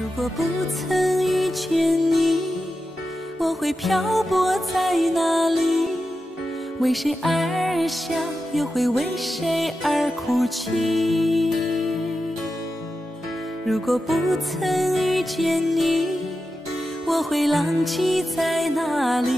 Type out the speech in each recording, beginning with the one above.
如果不曾遇见你，我会漂泊在哪里？为谁而笑，又会为谁而哭泣？如果不曾遇见你，我会浪迹在哪里？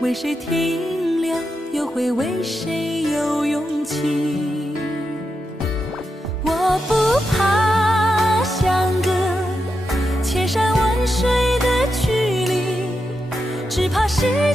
为谁停留，又会为谁有勇气？我不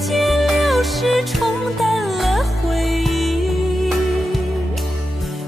间流逝冲淡了回忆。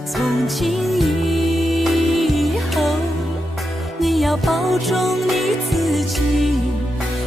从今以后，你要保重你自己。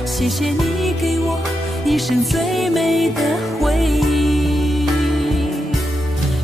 谢谢你给我一生最美的回忆，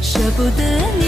舍不得你，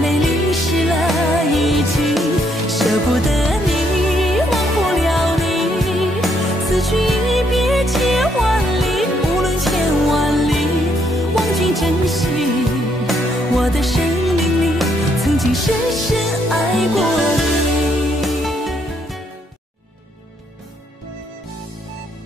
泪淋湿了衣襟，舍不得你，忘不了你，此去一别千万里，无论千万里，望君珍惜。我的生命里曾经深深爱过你。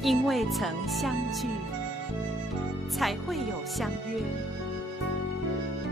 因为曾相聚，才会有相约；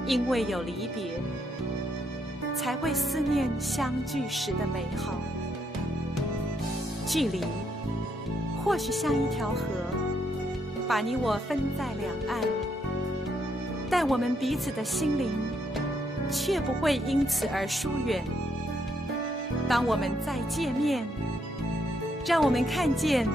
因为有离别，才会思念相聚时的美好。距离或许像一条河，把你我分在两岸，但我们彼此的心灵却不会因此而疏远。当我们再见面，让我们看见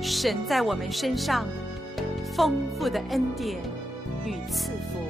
神在我们身上丰富的恩典与赐福。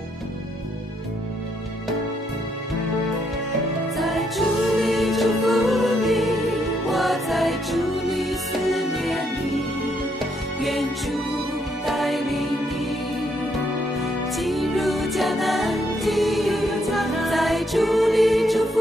在主里祝福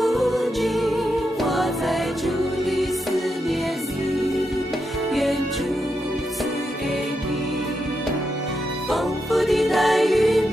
你，我在主里思念你，愿主赐给你丰富的恩与名。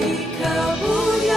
你可不要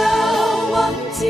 忘记，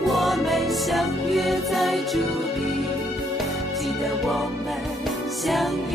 我们相约在主里，记得我们相约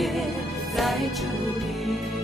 在主里。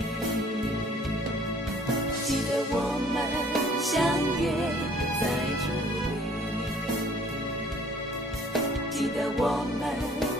记得我们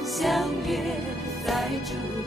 相约在主。